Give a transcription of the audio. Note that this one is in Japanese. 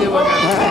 ではない。